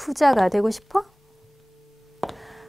부자가 되고 싶어?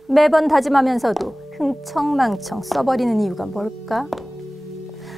매번 다짐하면서도 흥청망청 써버리는 이유가 뭘까?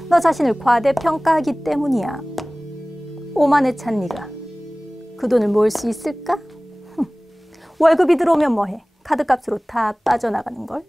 너 자신을 과대평가하기 때문이야. 오만에 찬 네가 그 돈을 모을 수 있을까? 흠, 월급이 들어오면 뭐해? 카드값으로 다 빠져나가는 걸?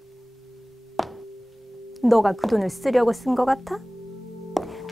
너가 그 돈을 쓰려고 쓴 것 같아?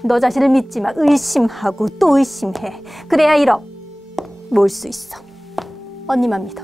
너 자신을 믿지 마. 의심하고 또 의심해. 그래야 1억 모을 수 있어. 언니만 믿어.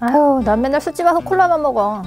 아유, 난 맨날 술집 와서 콜라만 먹어.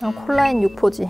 난 콜라인 육포지.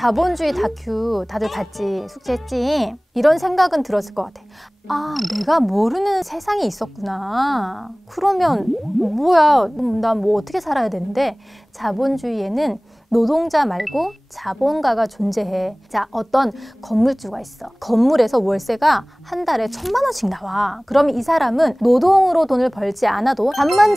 자본주의 다큐 다들 봤지? 숙제했지? 이런 생각은 들었을 것 같아. 아, 내가 모르는 세상이 있었구나. 그러면 뭐야? 난 뭐 어떻게 살아야 되는데 자본주의에는 노동자 말고 자본가가 존재해. 자, 어떤 건물주가 있어. 건물에서 월세가 한 달에 천만 원씩 나와. 그러면 이 사람은 노동으로 돈을 벌지 않아도 잠만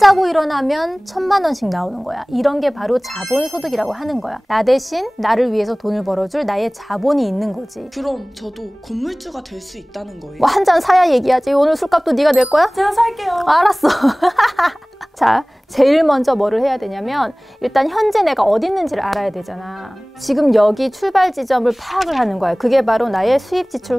자고 일어나면 천만 원씩 나오는 거야. 이런 게 바로 자본 소득이라고 하는 거야. 나 대신 나를 위해서 돈을 벌어줄 나의 자본이 있는 거지. 그럼 저도 건물주가 될 수 있다는 거예요? 뭐 한잔 사야 얘기하지. 오늘 술값도 네가 낼 거야? 제가 살게요. 알았어. 자, 제일 먼저 뭐를 해야 되냐면 일단 현재 내가 어디 있는지를 알아야 되잖아. 지금 여기 출발 지점을 파악을 하는 거야. 그게 바로 나의 수입 지출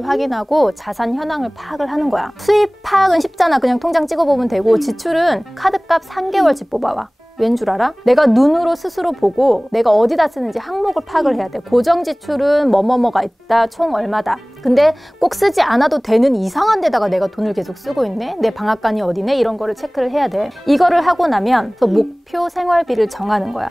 확인하고 자산 현황을 파악을 하는 거야. 수입 파악은 쉽잖아. 그냥 통장 찍어보면 되고 지출은 카드값 3개월치 뽑아와. 왠 줄 알아? 내가 눈으로 스스로 보고 내가 어디다 쓰는지 항목을 파악을 해야 돼. 고정 지출은 뭐뭐뭐가 있다. 총 얼마다. 근데 꼭 쓰지 않아도 되는 이상한 데다가 내가 돈을 계속 쓰고 있네. 내 방앗간이 어디네. 이런 거를 체크를 해야 돼. 이거를 하고 나면 또 목표 생활비를 정하는 거야.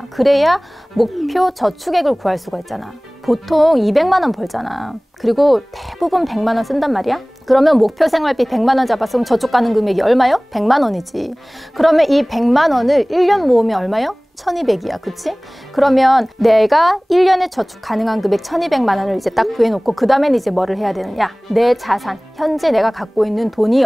그래야 목표 저축액을 구할 수가 있잖아. 보통 200만 원 벌잖아. 그리고 대부분 100만 원 쓴단 말이야. 그러면 목표 생활비 100만 원 잡았으면 저축 가는 금액이 얼마요? 100만 원이지. 그러면 이 100만 원을 1년 모으면 얼마요? 1200이야. 그치? 그러면 내가 1년에 저축 가능한 금액 1200만 원을 이제 딱 구해놓고 그 다음에는 이제 뭐를 해야 되느냐? 내 자산, 현재 내가 갖고 있는 돈이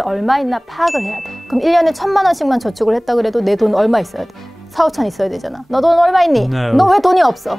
얼마 있나 파악을 해야 돼. 그럼 1년에 1000만 원씩만 저축을 했다 그래도 내 돈 얼마 있어야 돼? 4, 5천 있어야 되잖아. 너 돈 얼마 있니? 네. 너왜 돈이 없어?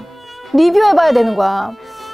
리뷰해봐야 되는 거야.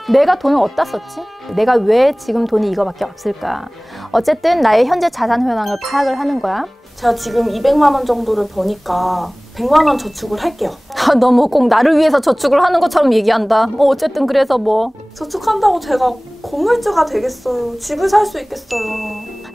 내가 돈을 어디다 썼지? 내가 왜 지금 돈이 이거밖에 없을까? 어쨌든 나의 현재 자산 현황을 파악을 하는 거야. 제가 지금 200만 원 정도를 버니까 100만 원 저축을 할게요. 아, 너뭐꼭 나를 위해서 저축을 하는 것처럼 얘기한다. 뭐 어쨌든 그래서 뭐 저축한다고 제가 건물주가 되겠어요. 집을 살 수 있겠어요.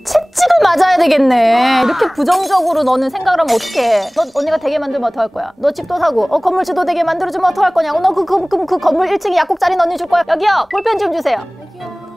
채찍을 맞아야 되겠네. 이렇게 부정적으로 너는 생각을 하면 어떡해. 너 언니가 되게 만들면 어떡할 거야? 너 집도 사고 어 건물주도 되게 만들어주면 어떡할 거냐고. 너 그 그, 그, 그 건물 1층에 약국 짜리 언니 줄 거야? 여기요. 볼펜 좀 주세요.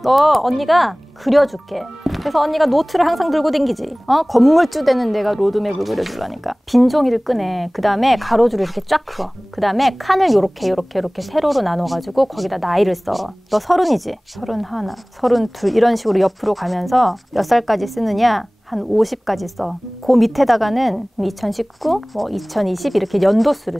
너 언니가 그려줄게. 그래서 언니가 노트를 항상 들고 댕기지. 어? 건물주 되는 내가 로드맵을 그려주려니까. 빈 종이를 꺼내. 그 다음에 가로줄을 이렇게 쫙 그어. 그 다음에 칸을 요렇게 요렇게 요렇게 세로로 나눠가지고 거기다 나이를 써. 너 서른이지? 서른 하나, 서른 둘 이런 식으로 옆으로 가면서 몇 살까지 쓰느냐? 한 50까지 써. 그 밑에다가는 2019, 뭐 2020 이렇게 연도수를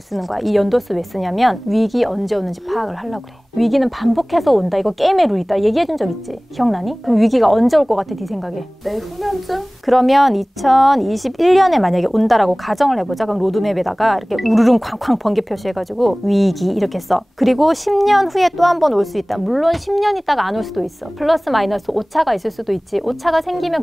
쓰는 거야. 이 연도수 왜 쓰냐면 위기 언제 오는지 파악을 하려고 그래. 위기는 반복해서 온다. 이거 게임의 룰이다. 얘기해 준 적 있지? 기억나니? 그럼 위기가 언제 올 것 같아, 네 생각에? 내후년쯤? 그러면 2021년에 만약에 온다라고 가정을 해보자. 그럼 로드맵에다가 이렇게 우르릉 쾅쾅 번개 표시해가지고 위기 이렇게 써. 그리고 10년 후에 또 한 번 올 수 있다. 물론 10년 있다가 안 올 수도 있어. 플러스 마이너스 오차가 있을 수도 있지. 오차가 생기면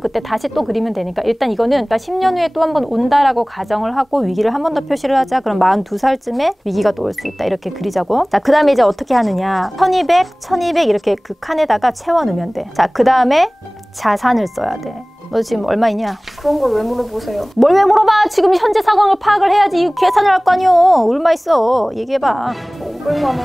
그때 다시 또 그리면 되니까 일단 이거는 그러니까 10년 후에 또 한 번 온다라고 가정을 하고 위기를 한 번 더 표시를 하자. 그럼 42살쯤에 위기가 또 올 수 있다. 이렇게 그리자고. 자, 그 다음에 이제 어떻게 하느냐. 1200, 1200 이렇게 그 칸에다가 채워 넣으면 돼. 자, 그 다음에 자산을 써야 돼. 너 지금 얼마 있냐? 그런 걸 왜 물어보세요? 뭘 왜 물어봐? 지금 현재 상황을 파악을 해야지 이 계산을 할 거 아니오. 얼마 있어? 얘기해봐. 500만 원이요.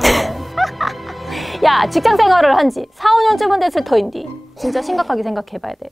야, 직장 생활을 한 지 4, 5년쯤은 됐을 터인디. 진짜 심각하게 생각해봐야 돼.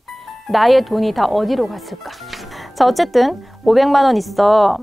나의 돈이 다 어디로 갔을까? 자, 어쨌든 500만 원 있어.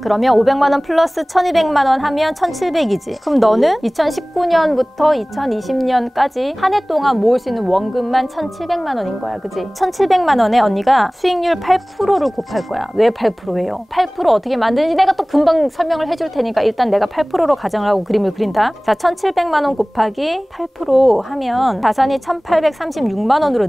그러면 500만 원 플러스 1200만 원 하면 1700이지. 그럼 너는 2019년부터 2020년까지 한 해 동안 모을 수 있는 원금만 1700만 원인 거야. 그지? 1700만 원에 언니가 수익률 8%를 곱할 거야. 왜 8%예요? 8% 어떻게 만드는지 내가 또 금방 설명을 해줄 테니까 일단 내가 8%로 가정을 하고 그림을 그린다. 자, 1700만 원 곱하기 8% 하면 자산이 1836만 원으로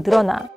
늘어나.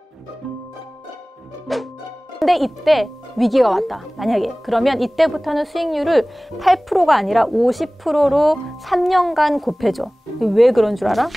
근데 이때 위기가 왔다. 만약에 그러면 이때부터는 수익률을 8%가 아니라 50%로 3년간 곱해줘. 왜 그런 줄 알아?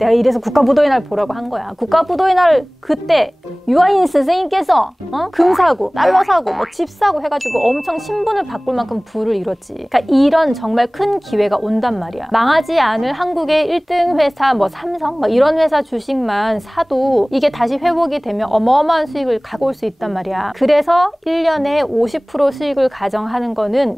내가 이래서 국가부도의 날 보라고 한 거야. 국가부도의 날 그때 유아인 선생님께서 어? 금 사고, 달러 사고, 뭐 집 사고 해가지고 엄청 신분을 바꿀 만큼 부를 이뤘지. 그러니까 이런 정말 큰 기회가 온단 말이야. 망하지 않을 한국의 1등 회사, 뭐 삼성, 뭐 이런 회사 주식만 사도 이게 다시 회복이 되면 어마어마한 수익을 가져올 수 있단 말이야. 그래서 1년에 50% 수익을 가정하는 거는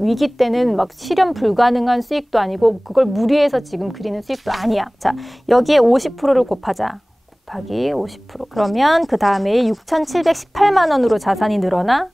위기 때는 막 실현 불가능한 수익도 아니고 그걸 무리해서 지금 그리는 수익도 아니야. 자, 여기에 50%를 곱하자. 곱하기 50%. 그러면 그 다음에 6,718만 원으로 자산이 늘어나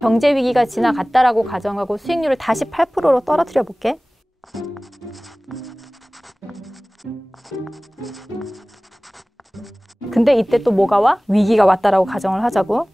경제 위기가 지나갔다라고 가정하고 수익률을 다시 8%로 떨어뜨려 볼게. 근데 이때 또 뭐가 와? 위기가 왔다라고 가정을 하자고.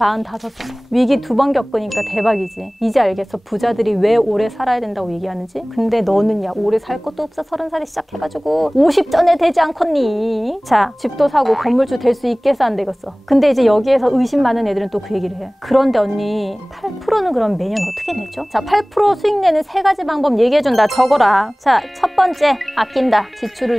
45살. 위기 두 번 겪으니까 대박이지. 이제 알겠어. 부자들이 왜 오래 살아야 된다고 얘기하는지. 근데 너는 야, 오래 살 것도 없어. 서른 살에 시작해가지고 50 전에 되지 않겠니? 자, 집도 사고 건물주 될 수 있겠어? 안 되겠어? 근데 이제 여기에서 의심 많은 애들은 또 그 얘기를 해. 그런데 언니, 8%는 그럼 매년 어떻게 내죠? 자, 8% 수익 내는 세 가지 방법 얘기해준다. 적어라. 자, 첫 번째, 아낀다. 지출을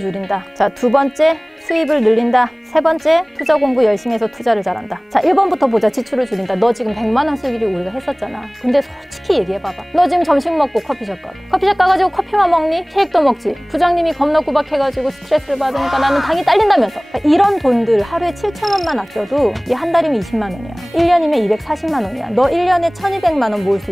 줄인다. 자, 두 번째, 수입을 늘린다. 세 번째, 투자 공부 열심히 해서 투자를 잘한다. 자, 1번부터 보자. 지출을 줄인다. 너 지금 100만 원 쓰기를 우리가 했었잖아. 근데 솔직히 얘기해 봐봐. 너 지금 점심 먹고 커피숍 가. 커피숍 가 가지고 커피만 먹니? 케이크도 먹지. 부장님이 겁나 구박해 가지고 스트레스를 받으니까 나는 당이 딸린다면서. 그러니까 이런 돈들 하루에 7천 원만 아껴도 이한 달이면 20만 원이야. 1년이면 240만 원이야. 너 1년에 1200만 원 모을 수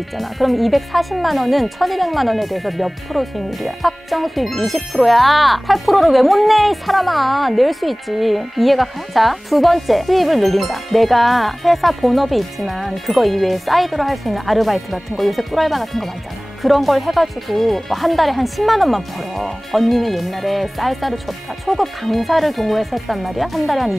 있잖아. 그럼 240만 원은 1200만 원에 대해서 몇 프로 수익률이야? 확정 수익 20%야. 8%를 왜 못 내? 이 사람아. 낼수 있지. 이해가 가? 자, 두 번째. 수입을 늘린다. 내가 회사 본업이 있지만 그거 이외에 사이드로 할 수 있는 아르바이트 같은 거 요새 꿀알바 같은 거 많잖아. 그런 걸 해가지고 뭐 한 달에 한 10만 원만 벌어. 언니는 옛날에 살사를 췄다. 초급 강사를 동호회에서 했단 말이야. 한 달에 한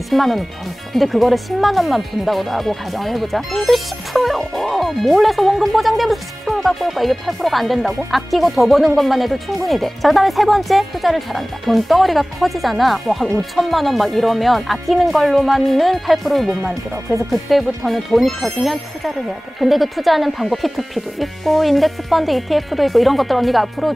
20만 원을 벌었어. 근데 그거를 10만 원만 번다고 하고 가정을 해보자. 이게 10%요. 몰래서 원금 보장되면서 10%를 갖고 올 거야. 이게 8%가 안 된다고? 아끼고 더 버는 것만 해도 충분히 돼. 자, 그 다음에 세 번째, 투자를 잘한다. 돈 덩어리가 커지잖아. 뭐 한 5천만 원 막 이러면 아끼는 걸로만은 8%를 못 만들어. 그래서 그때부터는 돈이 커지면 투자를 해야 돼. 근데 그 투자하는 방법 P2P도 있고 인덱스 펀드 ETF도 있고 이런 것들 언니가 앞으로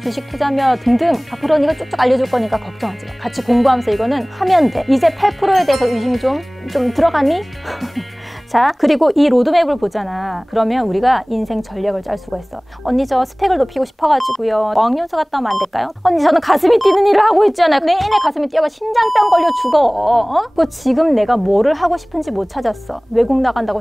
주식 투자며 등등 앞으로 언니가 쭉쭉 알려줄 거니까 걱정하지 마. 같이 공부하면서 이거는 하면 돼. 이제 8%에 대해서 의심이 좀, 좀 들어가니? 자, 그리고 이 로드맵을 보잖아. 그러면 우리가 인생 전략을 짤 수가 있어. 언니 저 스펙을 높이고 싶어가지고요. 어학연수 갔다 오면 안 될까요? 언니 저는 가슴이 뛰는 일을 하고 있잖아요. 내내 가슴이 뛰어봐 심장병 걸려 죽어. 어? 그 지금 내가 뭐를 하고 싶은지 못 찾았어. 외국 나간다고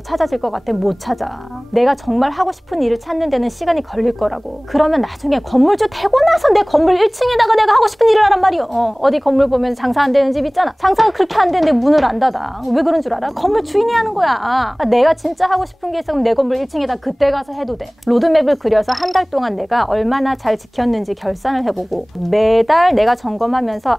찾아질 것 같아. 못 찾아. 내가 정말 하고 싶은 일을 찾는 데는 시간이 걸릴 거라고. 그러면 나중에 건물주 되고 나서 내 건물 1층에다가 내가 하고 싶은 일을 하란 말이요. 어, 어디 건물 보면 장사 안 되는 집 있잖아. 장사가 그렇게 안 되는데 문을 안 닫아. 왜 그런 줄 알아? 건물 주인이 하는 거야. 아, 내가 진짜 하고 싶은 게 있으면 내 건물 1층에다 그때 가서 해도 돼. 로드맵을 그려서 한 달 동안 내가 얼마나 잘 지켰는지 결산을 해보고 매달 내가 점검하면서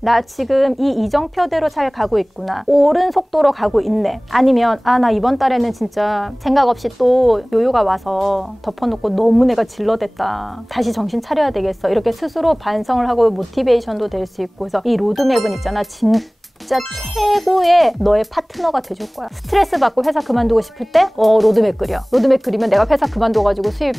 나 지금 이 이정표대로 잘 가고 있구나. 옳은 속도로 가고 있네. 아니면 아 나 이번 달에는 진짜 생각 없이 또 요요가 와서 덮어놓고 너무 내가 질러댔다. 다시 정신 차려야 되겠어. 이렇게 스스로 반성을 하고 motivation도 될 수 있고 그래서 이 로드맵은 있잖아. 진 진짜 최고의 너의 파트너가 돼줄 거야. 스트레스 받고 회사 그만두고 싶을 때, 어, 로드맵 그려. 로드맵 그리면 내가 회사 그만둬가지고 수입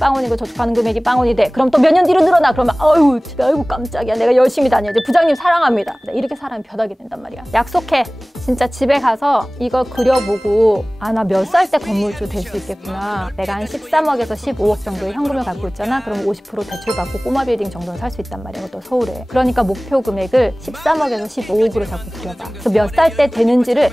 빵원이고 저축하는 금액이 빵원이 돼. 그럼 또 몇 년 뒤로 늘어나. 그러면, 아유, 진짜, 아이고, 깜짝이야. 내가 열심히 다녀야지. 부장님 사랑합니다. 이렇게 사람이 변하게 된단 말이야. 약속해. 진짜 집에 가서 이거 그려보고, 아, 나 몇 살 때 건물주 될 수 있겠구나. 내가 한 13억에서 15억 정도의 현금을 갖고 있잖아. 그럼 50% 대출 받고 꼬마 빌딩 정도는 살 수 있단 말이야. 또 서울에. 그러니까 목표 금액을 13억에서 15억으로 자꾸 그려봐. 그래서 몇살 때 되는지를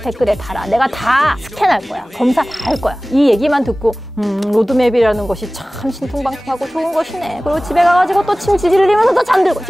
댓글에 달아. 내가 다 스캔할 거야. 검사 다 할 거야. 이 얘기만 듣고 음 로드맵이라는 것이 참 신통방통하고 좋은 것이네. 그리고 집에 가가지고 또 침 질질 흘리면서 또 잠들고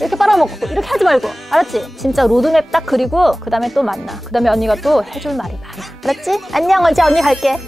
이렇게 빨아먹고 이렇게 하지 말고 알았지? 진짜 로드맵 딱 그리고 그 다음에 또 만나. 그 다음에 언니가 또 해줄 말이 많아. 알았지? 안녕 언제 언니 갈게.